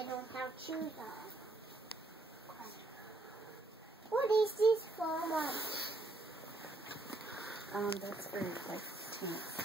I don't have shoes on. What is this for, Mom? Um, that's for like tennis.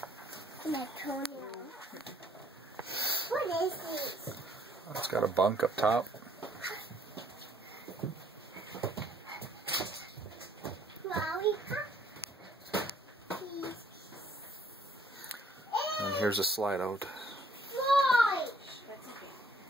My toenail. What is this? It's got a bunk up top. And here's a slide out.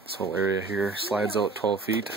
Boy! That's okay. This whole area here slides out 12 feet.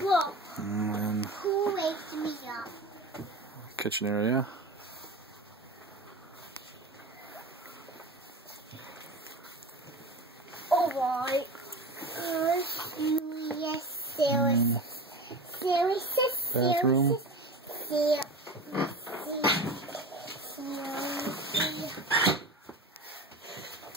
Whoa! And then Who wakes me up? kitchen area. Alright. Uh, yes, there is. There is a Bathroom. There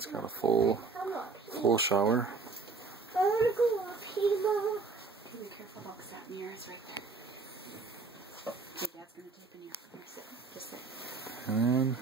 It's got a full full shower. I want to go up here, Mom. Be careful about that mirrors right there. Okay, Dad's gonna tape you. Here, sit. Just sit. And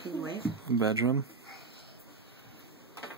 Can you wave? bedroom.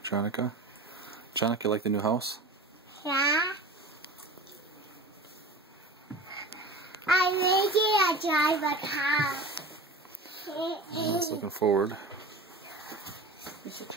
Jonica. Jonica, you like the new house? Yeah. I made it a drive a car. Just looking forward.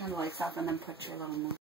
Turn the lights off and then put your little